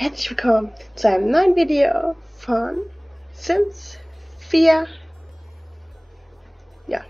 Herzlich willkommen zu einem neuen Video von Sims 4. Ja.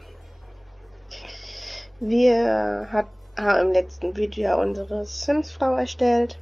Wir hat, haben im letzten Video unsere Sims-Frau erstellt.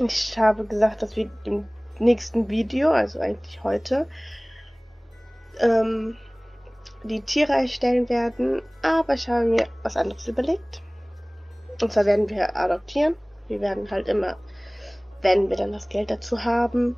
Ich habe gesagt, dass wir im nächsten Video, also eigentlich heute, ähm, die Tiere erstellen werden. Aber ich habe mir was anderes überlegt. Und zwar werden wir adoptieren. Wir werden halt immer wenn wir dann das Geld dazu haben,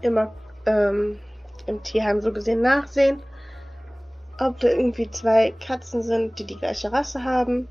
immer ähm, im Tierheim so gesehen nachsehen, ob da irgendwie zwei Katzen sind, die die gleiche Rasse haben.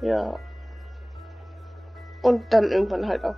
Ja. Und dann irgendwann halt auch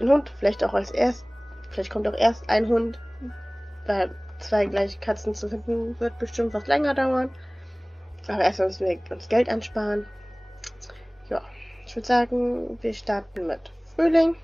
den Hund, vielleicht auch als erst, vielleicht kommt auch erst ein Hund, weil zwei gleiche Katzen zu finden wird bestimmt was länger dauern. Aber erst müssen wir uns Geld ansparen. Ja. Ich würde sagen, wir starten mit Frühling.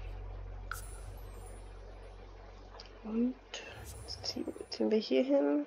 Und ziehen, ziehen wir hier hin.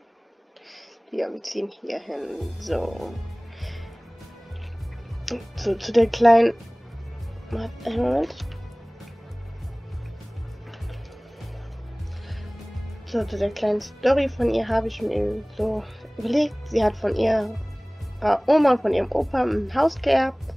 Ja, wir ziehen hier hin. So. So, zu der kleinen... Moment. So, zu der kleinen Story von ihr habe ich mir so überlegt. Sie hat von ihrer Oma von ihrem Opa ein Haus geerbt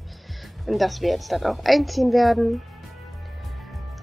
in das wir jetzt dann auch einziehen werden.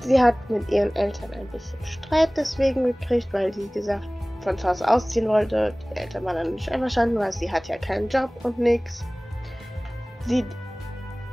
Sie hat mit ihren Eltern ein bisschen Streit deswegen gekriegt, weil sie gesagt von zu Hause ausziehen wollte. Die Eltern waren dann nicht einverstanden, weil sie hat ja keinen Job und nix. Sie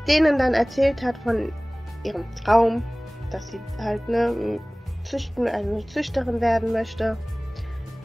denen dann erzählt hat von ihrem Traum, dass sie halt ne züchten, eine Züchterin werden möchte.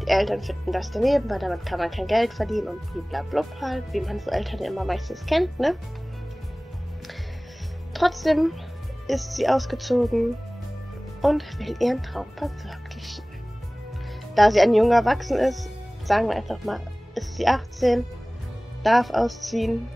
Die Eltern finden das daneben, weil damit kann man kein Geld verdienen und blablabla halt, wie man so Eltern immer meistens kennt, ne? Trotzdem ist sie ausgezogen und will ihren Traum verwirklichen. Da sie ein junger Erwachsen ist, sagen wir einfach mal, ist sie 18, darf ausziehen,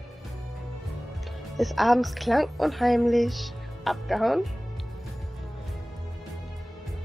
ist abends klang und heimlich abgehauen.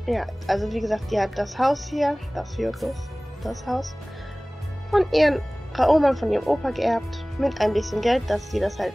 Ja, also wie gesagt, die hat das Haus hier, das Jürgens, das Haus, von ihren Oma und von ihrem Opa geerbt, mit ein bisschen Geld, dass sie das halt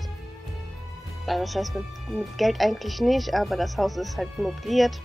das heißt mit, mit Geld eigentlich nicht, aber das Haus ist halt mobiliert.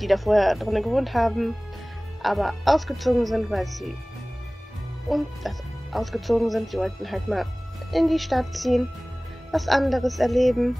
Die da vorher drin gewohnt haben, aber ausgezogen sind, weil sie und also ausgezogen sind. Sie wollten halt mal in die Stadt ziehen, was anderes erleben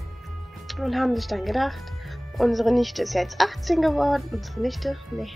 und haben sich dann gedacht, unsere Nichte ist jetzt 18 geworden. Unsere Nichte? Nee.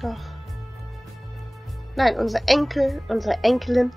Doch. Nein, unser Enkel, unsere Enkelin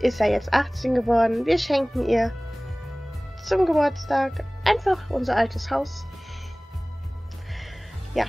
ist ja jetzt 18 geworden. Wir schenken ihr zum Geburtstag einfach unser altes Haus. Ja.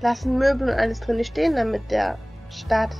Lassen Möbel und alles drin stehen, damit der Start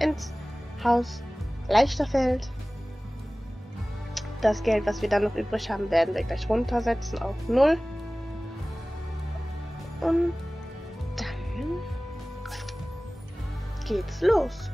ins Haus leichter fällt. Das Geld, was wir dann noch übrig haben, werden wir gleich runtersetzen auf 0. Und dann geht's los.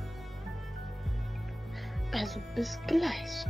Also bis gleich.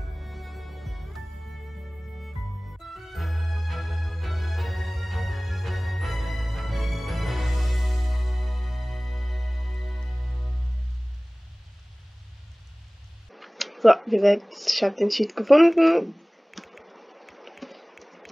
So, wir werden, ich habe den Sheet gefunden.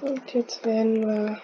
Und jetzt werden wir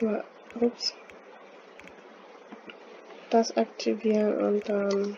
mal, ups, das aktivieren und dann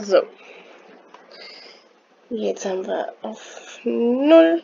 So. Jetzt haben wir auf 0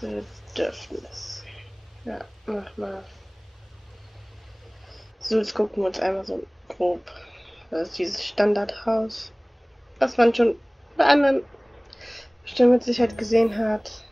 Bedürfnis. Ja, mach mal. So, jetzt gucken wir uns einmal so grob. Das ist dieses Standardhaus. Was man schon bei anderen bestimmt mit Sicherheit gesehen hat.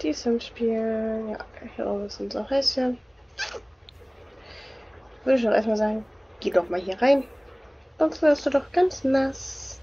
Die Sims-Spiel. Ja, hier oben ist unser Häuschen. Würde ich doch erstmal sagen, Geh doch mal hier rein. Sonst wirst du doch ganz nass.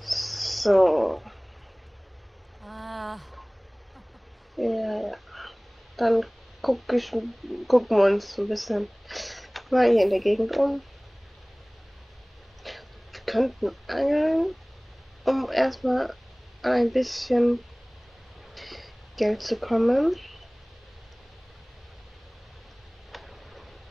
So. Ja, ja. Dann guck ich, gucken wir uns ein bisschen mal hier in der Gegend um. Wir könnten angeln. um erstmal ein bisschen Geld zu kommen.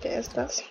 Wer ist das?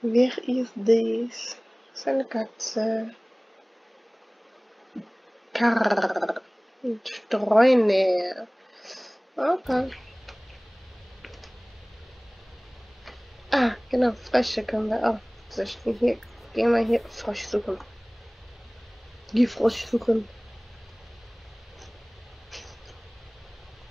Wer ist das? Seine Katze. Karr. Streune. Okay. Ah, genau, Frösche können wir auch züchten. Hier, gehen wir hier Frosch suchen. Die Frosch suchen.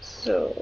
So.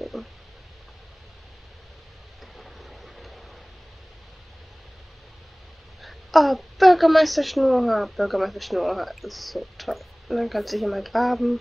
Oh, Bürgermeister Schnurhaar. Bürgermeister Schnurhaar ist so toll. Und dann kannst du hier mal graben.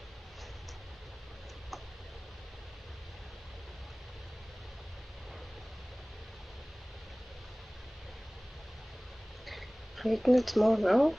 Regnet morgen auch?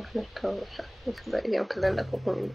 Ach, nicht kaum. Ich muss hier im Kalender gucken.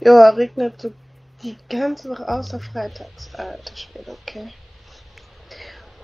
Ja, regnet so die ganze Woche außer freitags. Alter Schwede, okay.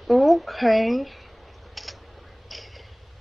Okay.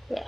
Ja.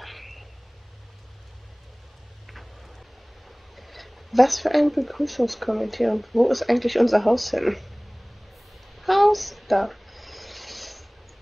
Was für ein Begrüßungskommentier und wo ist eigentlich unser Haus hin? Haus da.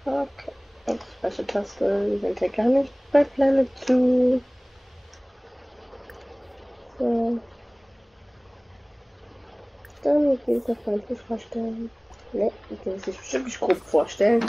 Okay. Falsche Taste. Wir sind ja gar nicht bei Planet Zoo. So. Dann will ich mir freundlich vorstellen. Ne, ich will sich bestimmt nicht grob vorstellen.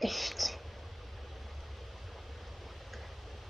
Echt.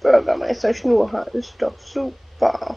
Bürgermeister Schnurhaar ist doch super.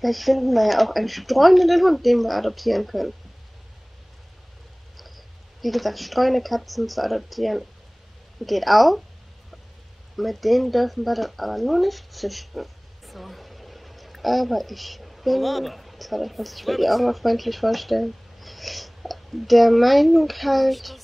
Vielleicht finden wir ja auch einen streunenden Hund, den wir adoptieren können. Wie gesagt, streunende Katzen zu adoptieren geht auch. Mit denen dürfen wir dann aber nur nicht züchten. Aber ich bin, das kann ich sich für die auch mal freundlich vorstellen, der Meinung halt,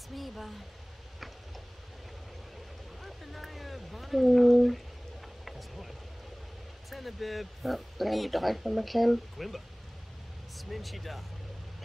hm, ja, lernen die doch einfach mal kennen.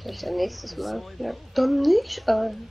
Vielleicht ein nächstes Mal. Ja, dumm nicht an.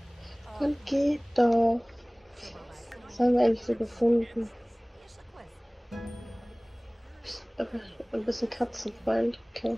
Dann geht doch. Was haben wir eigentlich so gefunden? Ein bisschen Katzenfreund, okay.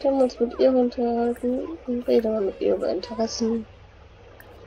Können wir uns mit ihr unterhalten und reden wir mit ihr über Interessen.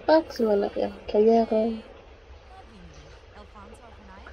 Fragst du mal nach ihrer Karriere.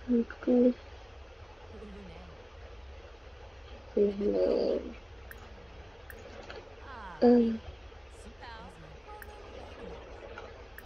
Gut, gut. Ähm.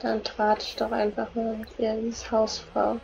Dann trat ich doch einfach mal mit ihr ins Hausfrau.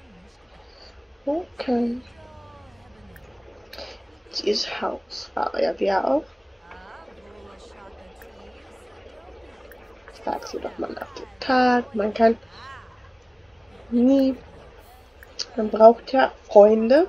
Okay. Sie ist Hausfrau, ja, wir auch. Frag sie doch mal nach dem Tag. Man kann nie man braucht ja Freunde.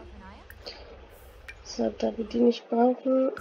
So, da wir die nicht brauchen,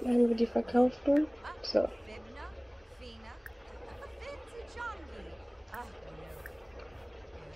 werden wir die verkaufen. So.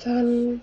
Dann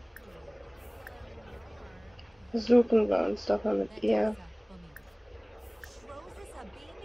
versuchen wir uns doch mal mit ihr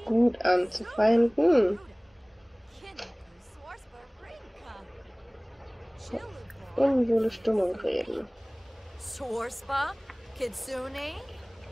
gut anzufreunden. Unwohle Stimmung reden. Sorspa, Kitsune,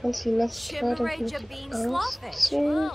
und sie lässt gerade nicht ausziehen.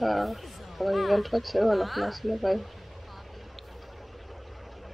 Ja, aber die werden trotzdem immer noch nass, ne, weil...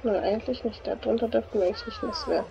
Nein, eigentlich nicht. Darunter dürften wir eigentlich nicht nass werden.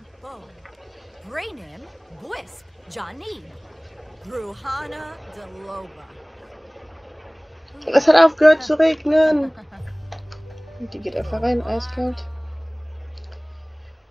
Es hat aufgehört zu regnen. Und die geht einfach rein, eiskalt.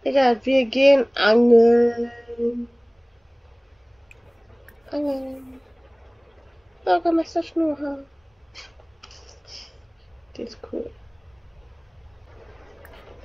Egal, wir gehen angeln. Angeln. Bürgermeister Schnurhaar. Die ist cool.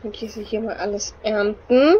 Dann gieße ich hier mal alles ernten.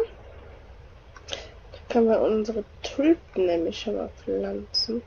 Da können wir unsere Tulpen nämlich schon mal pflanzen.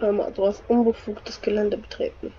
Mal drauf unbefugtes Gelände betreten.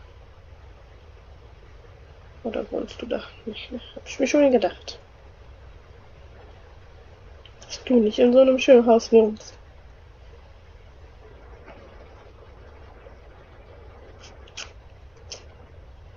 Oder wohnst du da nicht? Ne? Hab ich mir schon gedacht. Dass du nicht in so einem schönen Haus wohnst.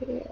Ja.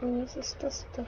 Was ist das da?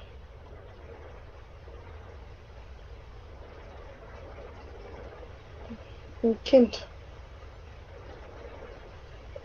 Ein Kind.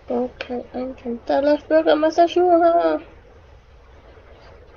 Okay, ein Kind. Da läuft Bürgermeister Schnurr.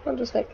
Und ist weg.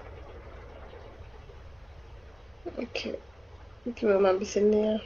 Okay. Gehen wir mal ein bisschen näher.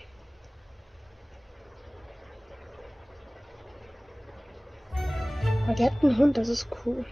Oh, der hat einen Hund, das ist cool.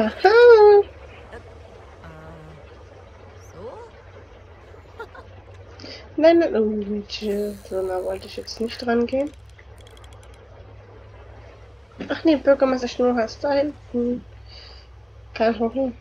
Aha! Nein, nein, oh, so nah wollte ich jetzt nicht dran gehen. Ach nee, Bürgermeister Schnur hast da hinten. Kein Problem.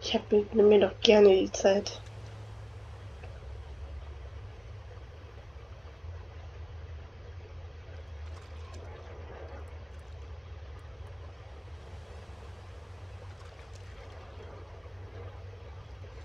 Ich habe mir doch gerne die Zeit.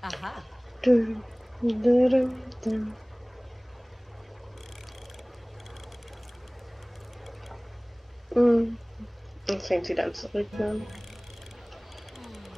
Aha. Mm. Jetzt fängt sie dann zurück an.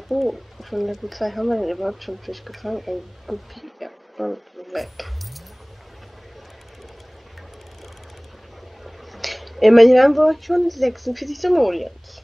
Oh, von Level 2 haben wir den überhaupt schon Fisch gefangen. Ein Guppy, ja, und weg. Immerhin haben wir schon 46 Simoleons.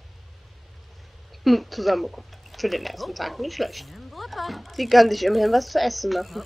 Hm, zusammenbekommen. Für den ersten Tag nicht schlecht. Sie kann sich immerhin was zu essen machen.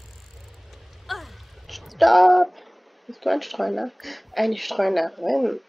Stopp! Bist du ein Streuner? Eine Streunerin.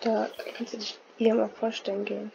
Da kannst du dich ihr mal vorstellen gehen.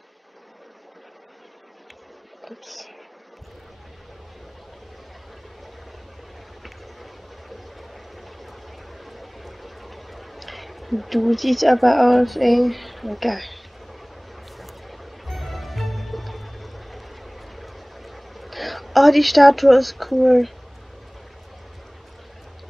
Ups. Du siehst aber aus, ey. Egal. Oh, die Statue ist cool.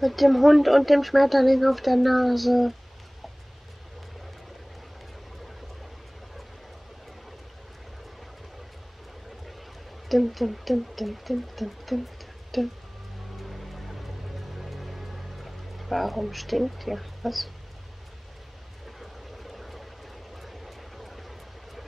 Mit dem Hund und dem Schmetterling auf der Nase. Dim, dim, dim, dim, dim, dim, dim, dim. Warum stinkt hier? Was?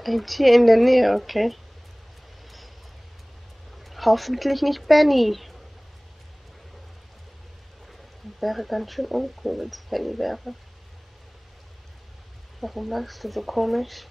Ein Tier in der Nähe, okay. Hoffentlich nicht Benny. Wäre ganz schön uncool, wenn es Benny wäre. Warum machst du so komisch?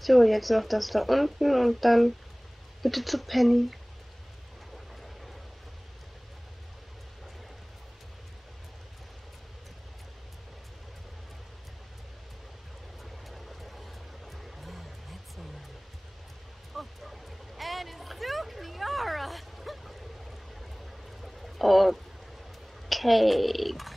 So, jetzt noch das da unten und dann bitte zu Penny.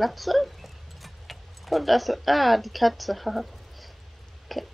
Okay, Klatze? Und das, ah, die Katze. Okay.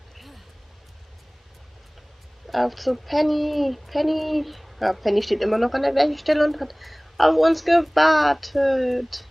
Auf zu Penny, Penny. Ja, Penny steht immer noch an der gleichen Stelle und hat auf uns gewartet.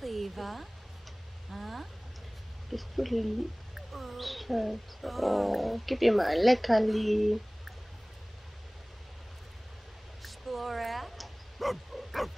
Cleaver. Bist du lieb? Scheiße. Oh, gib ihr mal ein Leckerli.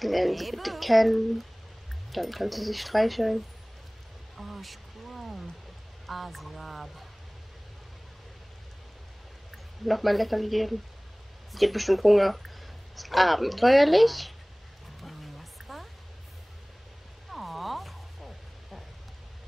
Lernen sie bitte kennen. Dann kann sie sich streicheln. Oh. Azrab. Noch mal ein Leckerli geben. Sie hat bestimmt Hunger. Ist abenteuerlich.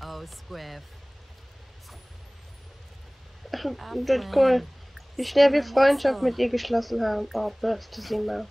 Oh, Squiff. Guck mal, wie schnell wir Freundschaft mit ihr geschlossen haben. Oh, bürste sie mal.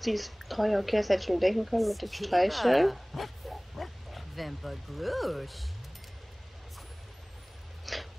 Sie ist treu, okay, das hätte ich mir denken können mit dem Streicheln.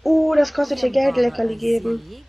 Uh, das kostet hier Geld, Leckerli geben.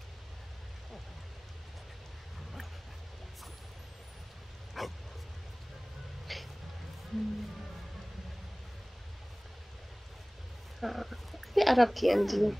Wir adaptieren sie.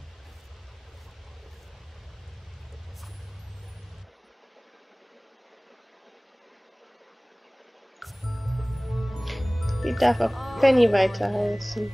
Die darf auch Penny weiter heißen.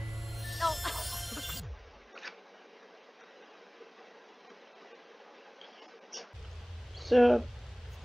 So,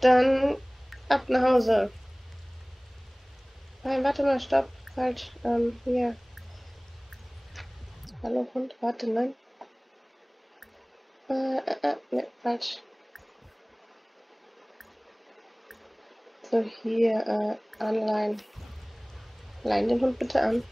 dann ab nach Hause. Nein, warte mal, stopp. Falsch. Ähm, hier. Hallo Hund, warte, nein. Äh, äh, ne, falsch. So, hier, äh, anleihen. Lein den Hund bitte an.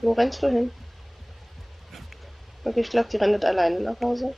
Wo rennst du hin? Okay, ich glaube, die rennt alleine nach Hause.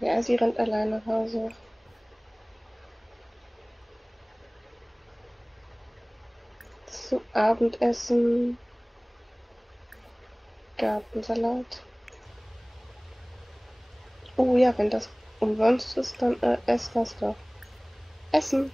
Ja, sie rennt alleine nach Hause. Zum Abendessen. Gartensalat. Oh ja, wenn das umsonst ist, dann äh, ess das doch. Essen.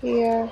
Hier.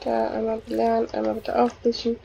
Da einmal lernen, einmal bitte aufwischen.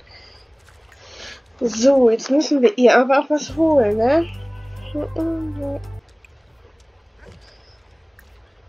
So, jetzt müssen wir ihr aber auch was holen, ne?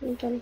Und dann.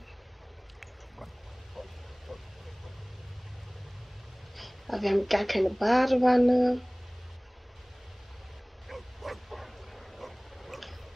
Aber wir haben gar keine Badewanne.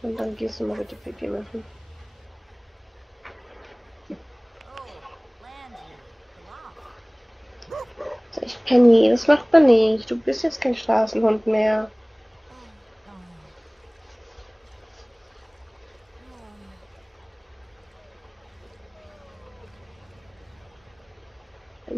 Und dann gehst du mal bitte Pipi machen. Ich Penny, das macht man nicht. Du bist jetzt kein Straßenhund mehr.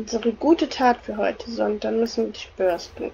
Unsere gute Tat für heute Sonntag müssen wir dich bürsten.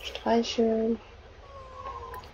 Streicheln.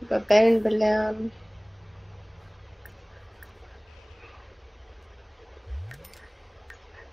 Über Bällen belehren.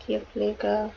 Tierpflege.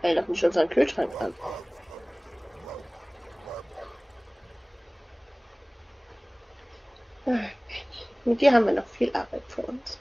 Ey, doch nicht unseren Kühlschrank an. Mit dir haben wir noch viel Arbeit vor uns.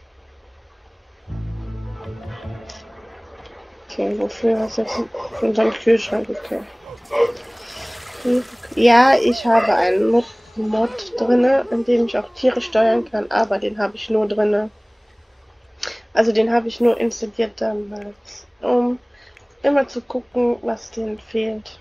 Okay, wofür hast du für unseren Kühlschrank? Okay. Ja, ich habe einen Mod, Mod drinne, in dem ich auch Tiere steuern kann, aber den habe ich nur drinne. Also den habe ich nur installiert damals, um immer zu gucken, was denen fehlt.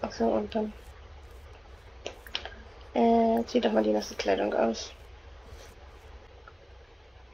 Achso, und dann äh, zieh doch mal die nächste Kleidung aus.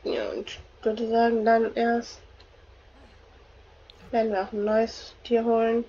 Ja, und ich würde sagen, dann erst werden wir auch ein neues Tier holen.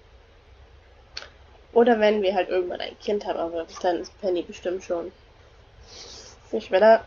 Oder wenn wir halt irgendwann ein Kind haben, aber bis dann ist Penny bestimmt schon. Ich werde.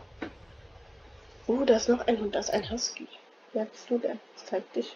Uh, da ist noch ein Hund, da ist ein Husky. Wer bist du denn? Zeig dich.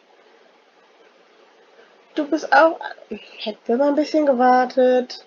Du bist auch. Hätten wir mal ein bisschen gewartet.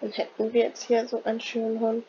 Dann hätten wir jetzt hier so einen schönen Hund.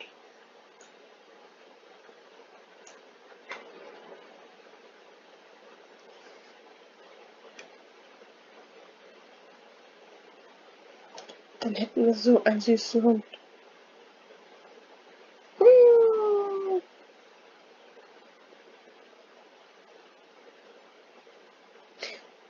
Dann hätten wir so einen süßen Hund.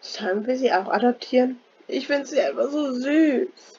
Sollen wir sie auch adoptieren? Ich finde sie einfach so süß.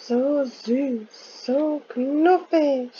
So süß, so knuffig.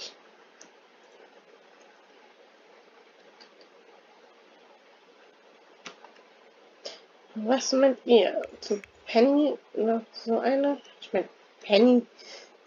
Was meint ihr? Zu Penny noch so eine? Ich meine, Penny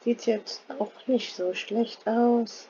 sieht jetzt auch nicht so schlecht aus.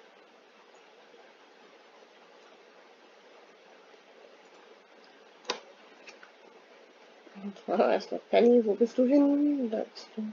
Noch Penny. Wo bist du hin? Da bist du.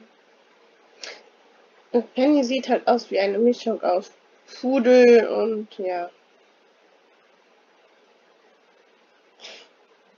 Penny sieht halt aus wie eine Mischung aus Pudel und ja.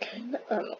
Keine Ahnung.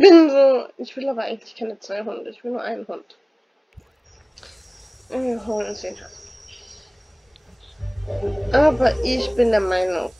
bin so. Ich will aber eigentlich keine zwei Hunde. Ich will nur einen Hund. Wir holen uns den. Aber ich bin der Meinung,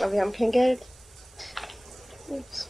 aber wir haben kein Geld. Ups.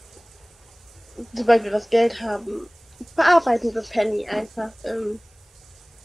Sobald wir das Geld haben, bearbeiten wir Penny einfach im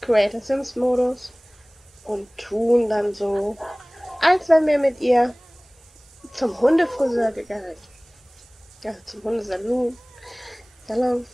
Creator Sims Modus und tun dann so, als wenn wir mit ihr zum Hundefriseur gegangen ja, zum Hundesalon Salon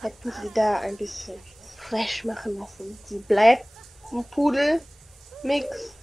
hätten sie da ein bisschen fresh machen lassen. Sie bleibt ein Pudel-Mix.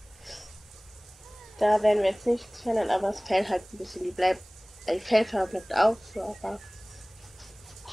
Da werden wir jetzt nichts verändern, aber das Fell halt ein bisschen, die bleibt, die Fellfarbe bleibt auch so, aber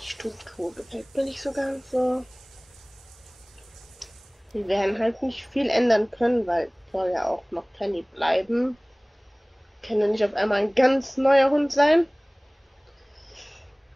die Struktur gefällt mir nicht so ganz so. Wir werden halt nicht viel ändern können, weil soll ja auch noch Penny bleiben. Kann nicht auf einmal ein ganz neuer Hund sein.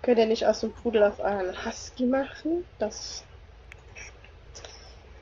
Könnt ihr nicht aus dem Pudel auf einen Husky machen? Das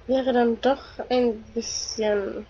wäre dann doch ein bisschen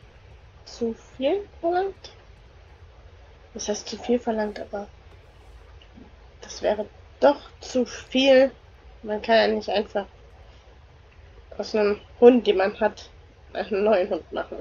zu viel verlangt. Das heißt zu viel verlangt, aber das wäre doch zu viel. Man kann ja nicht einfach aus einem Hund, den man hat, einen neuen Hund machen.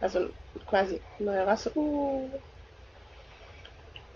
Also quasi neue Rasse. Uh.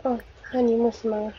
Oh, Honey muss mal.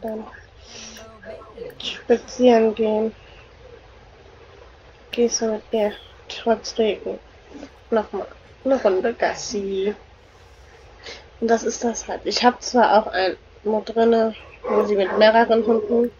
Dann spazieren gehen. Gehst du mit mir trotz Regen nochmal eine Runde Gassi. Und das ist das halt. Ich habe zwar auch ein Mod drinne, wo sie mit mehreren Hunden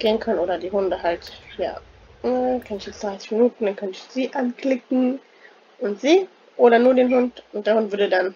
gehen können oder die Hunde halt, ja, äh, kann ich jetzt 30 Minuten, dann könnte ich sie anklicken und sie oder nur den Hund und der Hund würde dann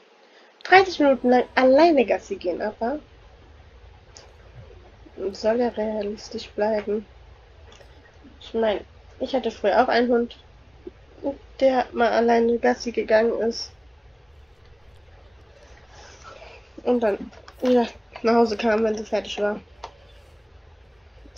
30 Minuten lang alleine Gassi gehen, aber soll ja realistisch bleiben. Ich meine, ich hatte früher auch einen Hund, der mal alleine Gassi gegangen ist. Und dann wieder nach Hause kam, wenn sie fertig war.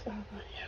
Aber ja.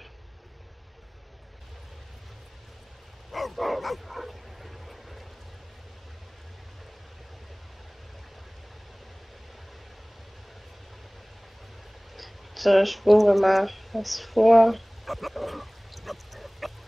So, spulen wir mal was vor.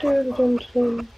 Dum, dum.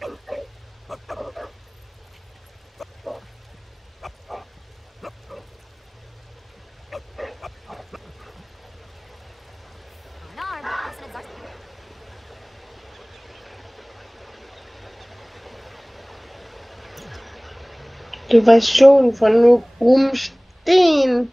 Du weißt schon, von nur rumstehen.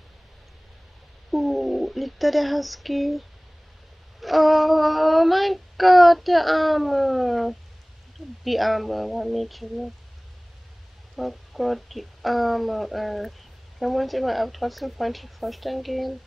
Uh, liegt da der Husky? Oh mein Gott, der Arme. Die Arme war Mädchen, ne? Oh Gott, die Arme, ey. Können wir uns immer aber trotzdem freundlich vorstellen gehen?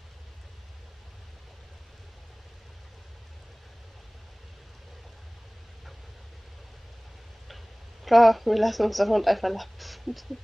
Klar, wir lassen uns der Hund einfach laufen.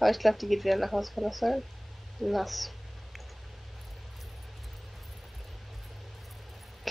Aber ich glaube, die geht wieder nach Hause, kann das sein? Nass.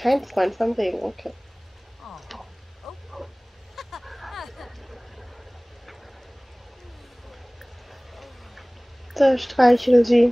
Kein Freund vom Regen, okay. Da streichel sie.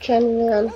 Kennenlernen.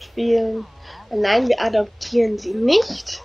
Spielen. Nein, wir adoptieren sie nicht.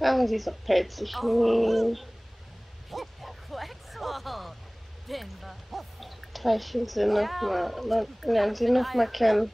Ah, sie ist auch pelzig. Nee. Streichen sie nochmal. Lernen sie nochmal kennen.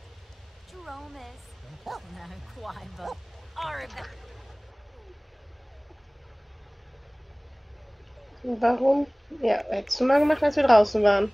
Warum? Ja, hättest du mal gemacht, als wir draußen waren.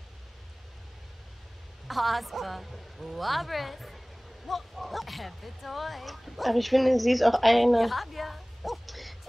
Aber ich finde, sie ist auch eine,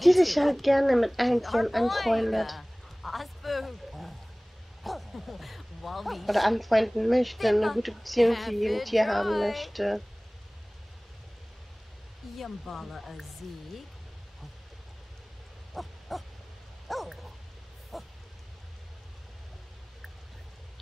die sich halt gerne mit allen Tieren anfreundet. Oder anfreunden möchte, eine gute Beziehung zu jedem Tier haben möchte.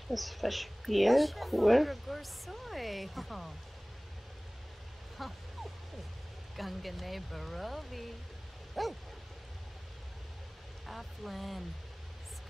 Das Verspiel, cool.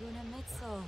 Guna Mitzel.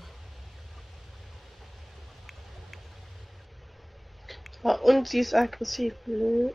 Oh, und sie ist aggressiv. Mhm.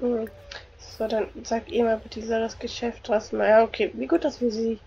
Mhm. So, dann sag ihr mal bitte, das Geschäft lassen. Ja, okay. Wie gut, dass wir sie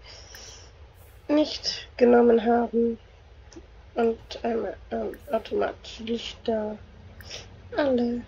nicht genommen haben. Und einmal ähm, automatisch Lichter. Alle.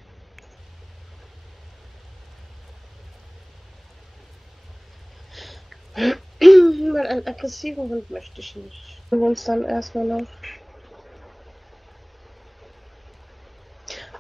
Weil einen aggressiven Hund möchte ich nicht. Und uns dann erstmal noch.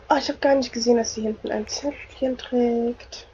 Oh, ich habe gar nicht gesehen, dass sie hinten ein Zäpfchen trägt.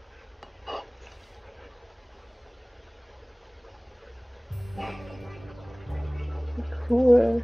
Cool.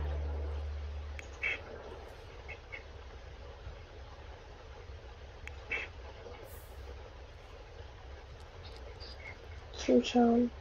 Zuschauen.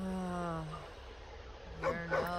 Ah, you're no.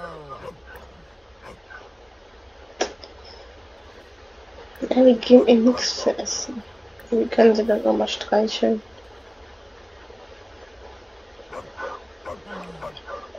Ja, wir geben ihr nichts zu essen. Wir können sie dann nochmal streicheln.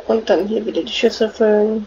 Und dann hier wieder die Schüssel füllen.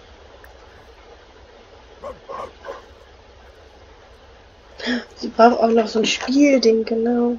Sie braucht auch noch so ein Spielding, genau.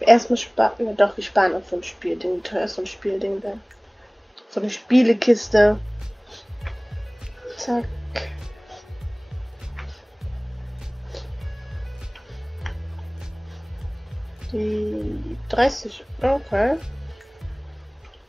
Erstmal sparen wir doch, wir sparen auf so ein Spielding. Wie teuer so ein Spielding denn? So eine Spielekiste. Zack. Die 30. Okay.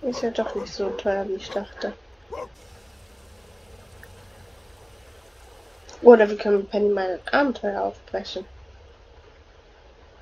Ist ja doch nicht so teuer, wie ich dachte. Oder wir können Penny mal ein Abenteuer aufbrechen.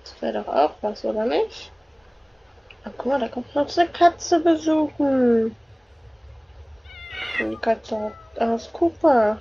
Das wäre doch auch was, oder nicht? Ach, guck mal, da kommt noch eine Katze besuchen. Und die Katze aus Cooper.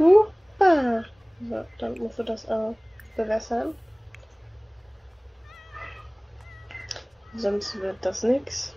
Die Cooper. So, dann musst du das auch bewässern. Sonst wird das nichts.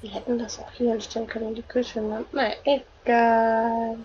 Wir hätten das auch hier anstellen können in die Küche. Ne? Na, egal.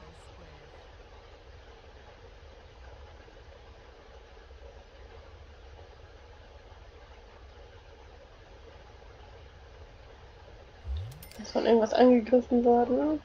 Ist von irgendwas angegriffen worden.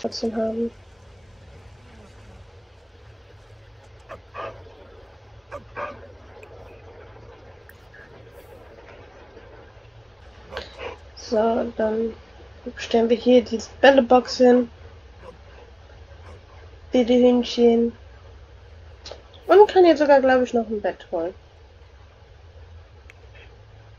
Trotzdem haben. So, dann stellen wir hier die Bällebox hin. Bitte Hühnchen. Und kann hier sogar, glaube ich, noch ein Bett holen.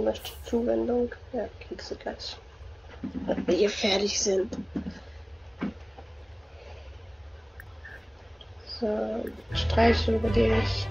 Wer möchte Zuwendung? Ja, kriegst du gleich. Wenn wir hier fertig sind. So, streicheln wir dich.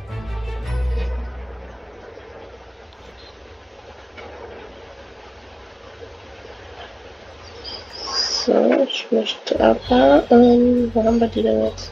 So, ich möchte aber, ähm, wo haben wir die denn jetzt?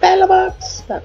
Bellbox! Ja.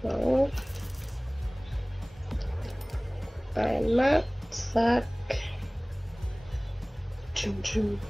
So. Einmal, zack. Tschum, tschum.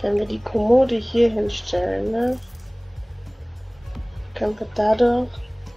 Wenn wir die Kommode hier hinstellen, ne? Können wir dadurch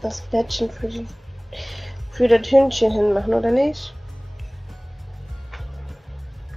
das Bettchen für, die, für das Hündchen hinmachen, oder nicht?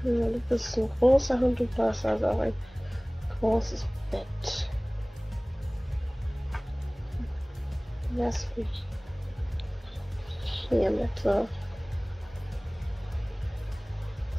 Ja, du bist ein großer Hund, du brauchst also auch ein großes Bett. Lass mich hier mit so.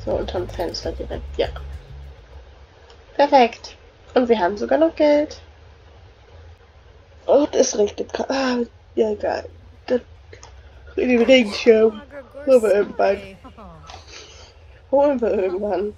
So unterm Fenster direkt, ja. Perfekt. Und wir haben sogar noch Geld. Oh, das regnet gerade. Ah, ja, egal. Das in den Regenschirm. Holen wir irgendwann. Holen wir irgendwann.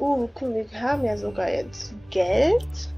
Uh, guck, wir haben ja sogar jetzt Geld.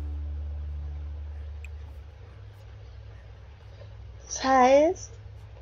Das heißt,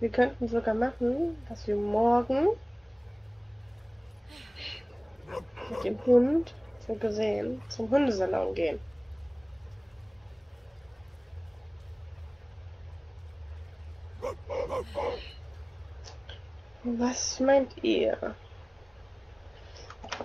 wir könnten sogar machen, dass wir morgen mit dem Hund, so gesehen, zum Hundesalon gehen. Was meint ihr?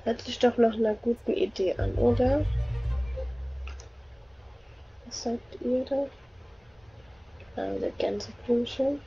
Hört sich doch nach einer guten Idee an, oder? Was sagt ihr da? Also Gänseblümchen.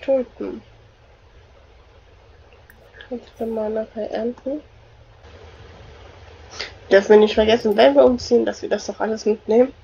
Tulpen. Jetzt wir mal nachher ernten. Dürfen wir nicht vergessen, wenn wir umziehen, dass wir das doch alles mitnehmen.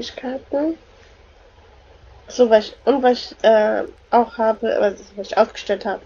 Kochfähigkeiten. So, was ich, und was ich äh, auch habe, was ich aufgestellt habe,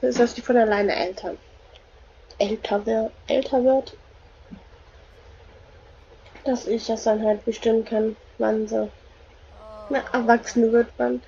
ist, dass die von alleine älter, älter, wird, älter wird. Dass ich das dann halt bestimmen kann, wann sie eine Erwachsene wird, wann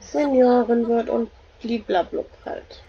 Seniorin wird und bliblablub halt.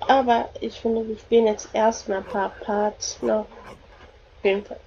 Aber ich finde, wir spielen jetzt erstmal ein paar Parts noch. Auf jeden Fall.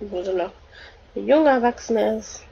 Wo sie noch ein junger Erwachsener ist.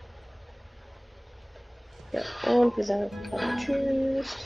Ja, und wir sagen Tschüss.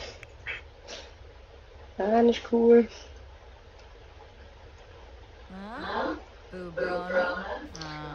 War nicht cool.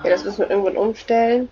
Ja, das müssen wir irgendwann umstellen.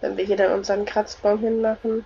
Wenn wir hier dann unseren Kratzbaum hinmachen.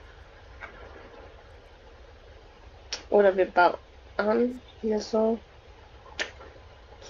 Oder wir bauen hier so.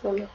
So noch.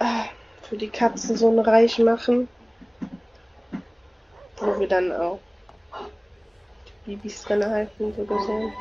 Ah, für die Katzen so ein Reich machen. Wo wir dann auch die Babys drin halten, so gesehen.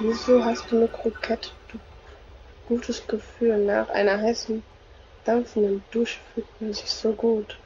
Wieso hast du eine Krokette? Du gutes Gefühl nach einer heißen, dampfenden Dusche fühlt man sich so gut.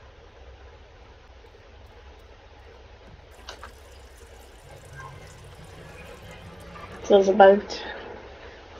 So, sobald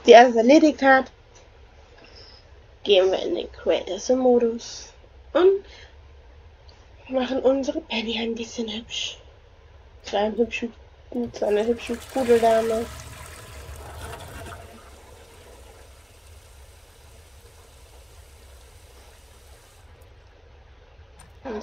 die alles erledigt hat, gehen wir in den Creators-Modus und machen unsere Penny ein bisschen hübsch. Zu einem hübschen, zu einer hübschen Pudeldame.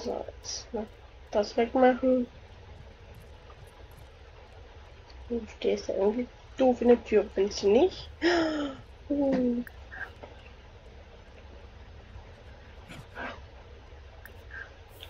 So, jetzt noch das wegmachen. Du stehst ja irgendwie doof in der Tür, findest du nicht? Uh.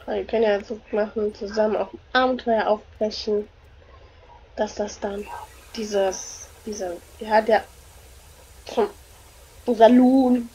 Wir können ja so machen, zusammen auch Abenteuer aufbrechen, dass das dann dieses, dieser, ja, der zum Salon,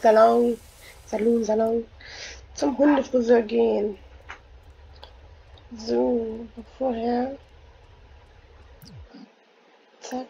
Salon, Salon, Salon, zum Hundefriseur gehen. So, vorher. Zack.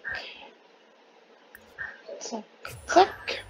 Zack, zack.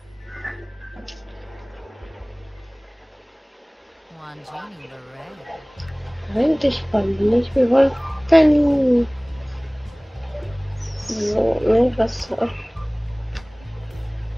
Nein, dich wollen nicht. Wir wollen Penny. So, ne, was.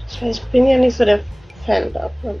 Ich weiß, ich bin ja nicht so der Fan davon.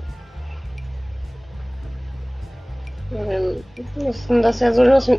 Wir müssen das ja so los.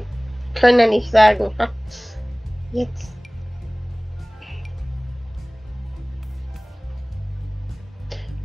Können ja nicht sagen. Jetzt.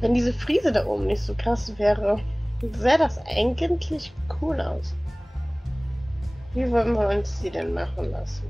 Wenn diese Friese da oben nicht so krass wäre sähe das eigentlich cool aus. Wie wollen wir uns die denn machen lassen?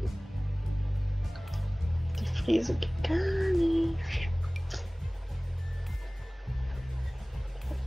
Die Friese geht gar nicht.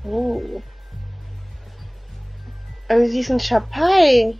Oh. Aber sie ist ein Schapai.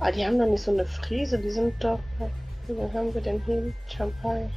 Ah, die haben doch nicht so eine Friese. Die sind doch... Wo haben wir denn hier? Chapai.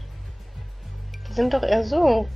Die sind doch eher so.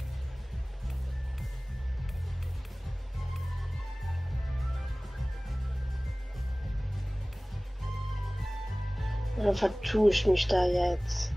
Oder vertue ich mich da jetzt?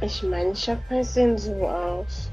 Ich meine, ich habe halt sehen so aus.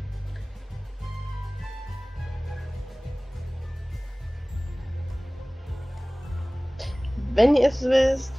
Wenn ihr es wisst,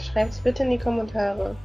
schreibt es bitte in die Kommentare.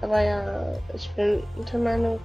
Aber ja, ich bin der Meinung,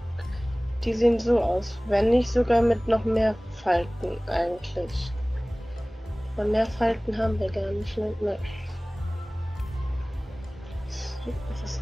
die sehen so aus. Wenn nicht sogar mit noch mehr Falten eigentlich. Aber mehr Falten haben wir gar nicht. Ne? Ist.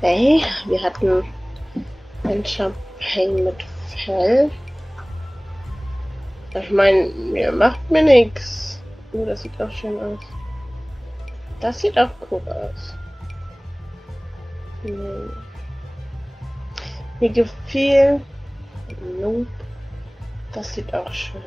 Hey, wir hatten ein Champagne mit Fell. Ich meine, mir macht mir nichts. Oh, das sieht auch schön aus. Das sieht auch cool aus. Hm. Mir gefiel. Nope. Das sieht auch schön.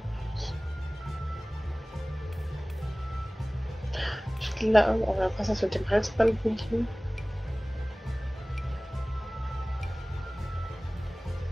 Ich glaube, oder was ist mit dem Halsband nicht hin?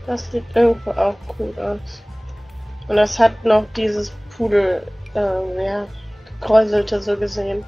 Das sieht irgendwo auch cool aus. Und das hat noch dieses Pudel, äh, ja, gekräuselte so gesehen.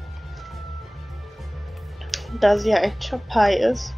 Da sie ja echt Chapai ist.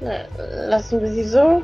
Na, lassen wir sie so.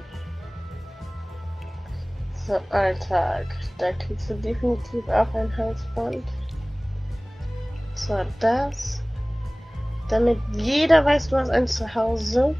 So, Alltag. Da kriegst du definitiv auch ein Halsband. So, das. Damit jeder weiß, du hast ein Zuhause.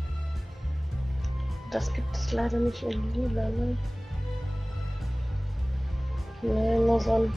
Das gibt es leider nicht in Lila, ne? Ne, nur so ein.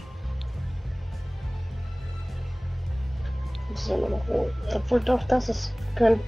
So, noch rot. Obwohl doch, das ist. Können.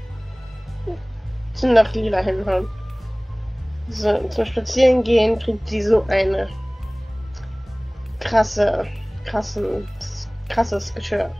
Sind nach Lila hinhauen. So, zum Spazieren gehen kriegt sie so eine krasse, krassen, krasses Geschirr.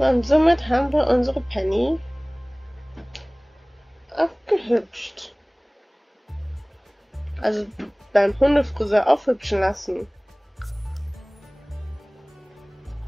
Und somit haben wir unsere Penny aufgehübscht. Also beim Hundefriseur aufhübschen lassen.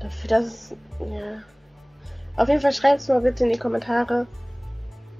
Dafür, dass es, ja. Auf jeden Fall schreibt es mal bitte in die Kommentare,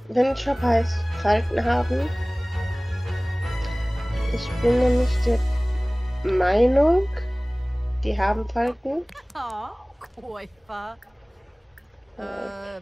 wenn Choppies Falten haben. Ich bin nämlich der Meinung, die haben Falten. Oh. Äh,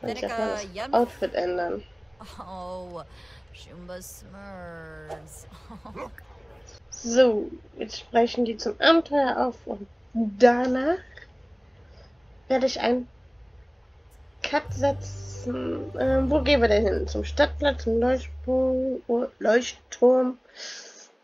Vinegar, darf man das. Outfit ändern. oh, Shumba Smurfs. So, jetzt sprechen die zum Abenteuer auf und danach werde ich einen Cut setzen. Ähm, wo gehen wir denn hin? Zum Stadtplatz, zum Leuchtturm? Leuchtturm.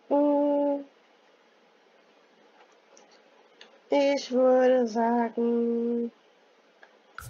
Hm. Ich würde sagen,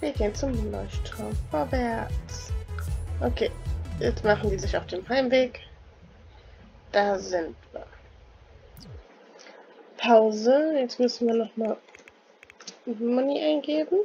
wir gehen zum Leuchtturm. Vorwärts. Okay, jetzt machen die sich auf den Heimweg. Da sind wir. Pause. Jetzt müssen wir nochmal Money eingeben.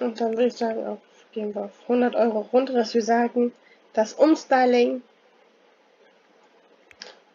Und dann würde ich sagen, auf, gehen wir auf 100 Euro runter, dass wir sagen, das Umstyling.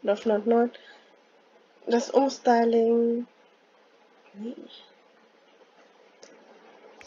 Und auf 109. Das Umstyling. Nee.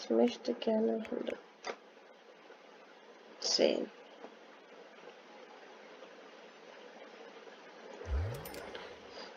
Ich möchte gerne 110.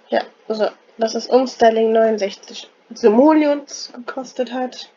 Ja, so, dass das Umstyling 69 Simoleons gekostet hat.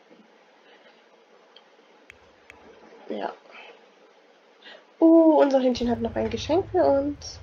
Ja. Uh, unser Händchen hat noch ein Geschenk für uns.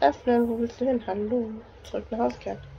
Öffnen, wo willst du hin? Hallo. Zurück nach Haus kehren.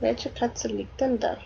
Welche Katze liegt denn da?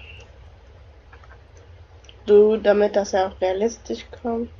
Du, damit das ja auch realistisch kommt.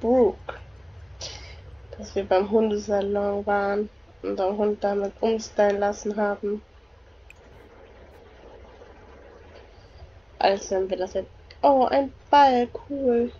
Brooke dass wir beim Hundesalon waren und unseren Hund damit umstylen lassen haben. Als wenn wir das jetzt. Oh, ein Ball, cool.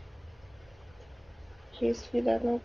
Hier ist wieder eine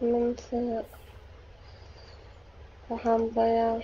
Münze. Da haben wir ja.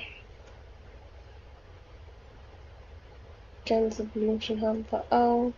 Gänseblümchen haben wir auch.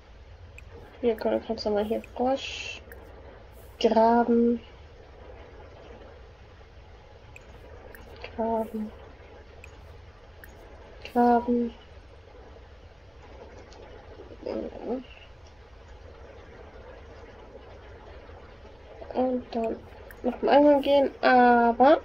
Hier kannst du mal hier Frosch graben. Graben. Graben. Und dann noch mal einmal gehen, aber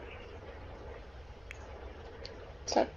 zack.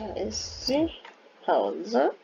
Da ist sie. Pause.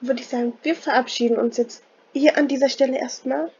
Würde ich sagen, wir verabschieden uns jetzt hier an dieser Stelle erstmal.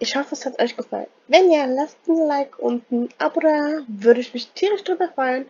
Ich hoffe, es hat euch gefallen. Wenn ja, lasst ein Like und ein Abo da. Würde ich mich tierisch drüber freuen.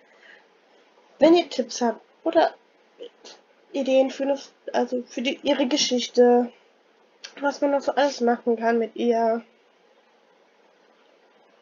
Wenn ihr Tipps habt oder Ideen für, das, also für die, ihre Geschichte, was man noch so alles machen kann mit ihr,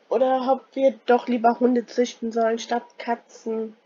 Oder ob wir doch lieber Hunde züchten sollen statt Katzen.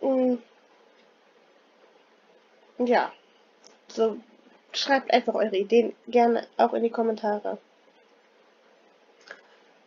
Hm. Ja. So, schreibt einfach eure Ideen gerne auch in die Kommentare.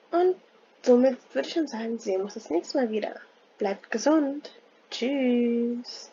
Und somit würde ich schon sagen, sehen wir uns das nächste Mal wieder. Bleibt gesund. Tschüss.